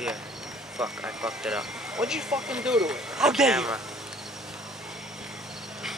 Yeah. Fuck, I fucked it up. What'd you fucking do to it? How dare you?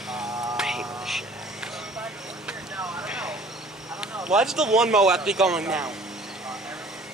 Uh, I hate when this shit Why does the one mo have to be going now?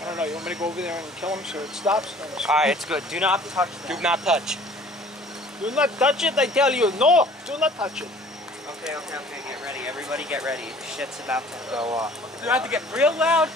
I don't know. You want me to go over there and kill him so it stops? Alright, it's good. Do not touch Do not touch. Do not touch it, I tell you. No, do not touch it. Okay, okay, okay. Get ready. Everybody get ready. Shit's about to go off. You have to get real loud,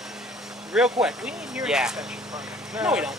real quick. We need hearing Yeah. protection. No, we don't.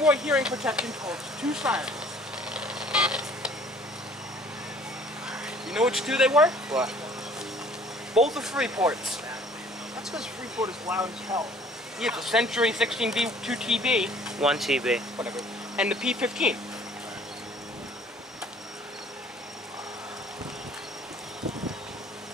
I only hearing protection codes. Two sirens. You know which two they were? What? Both are Freeports. That's because Freeport is loud as hell. Yeah, the Century 16B 2TB, 1 TB. whatever, and the P15.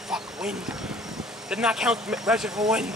Fuck, wind. Did not count m- reservoir wind.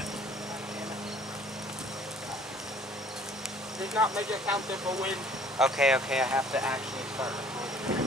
Did not make it count there for wind. Okay, okay. I have to actually start recording.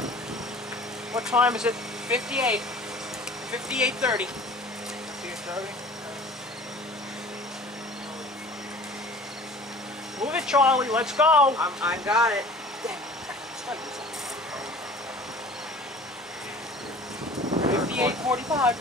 What time is it? 58. 58.30. 58.30? Move it, Charlie. Let's go. I'm, I got it. Fifty-eight forty-five.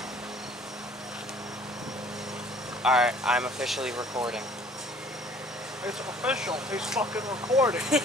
Alright, I'm officially recording. It's official. He's fucking recording. and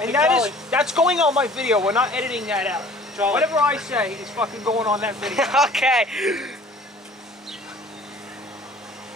Hey, that Charlie. is that's going on my video. We're not editing that out. Charlie. Whatever I say is fucking going on that video. okay.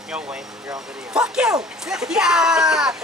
Yo, Wayne, you're on video. Fuck you! yeah!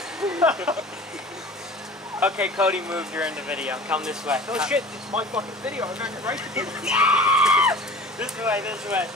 okay, Cody moved. You're in the video. Come this way. No shit. It's my fucking video. I got the right to do it. This way, this way.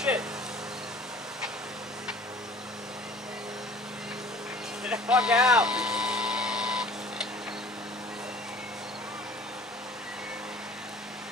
Shit. Get the fuck out.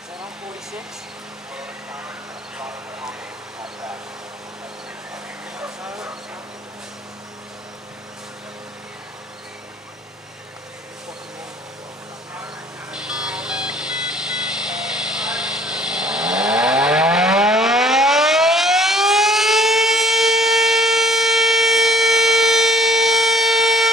Is that on 46?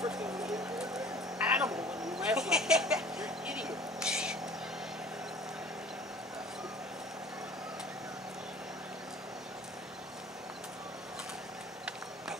Freaking animal when you laugh like that. You're an idiot.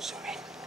Zoom in.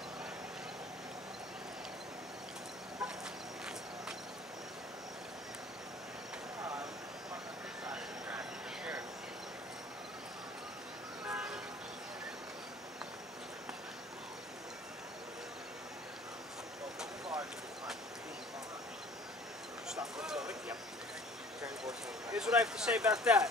Here's what I have to say about that.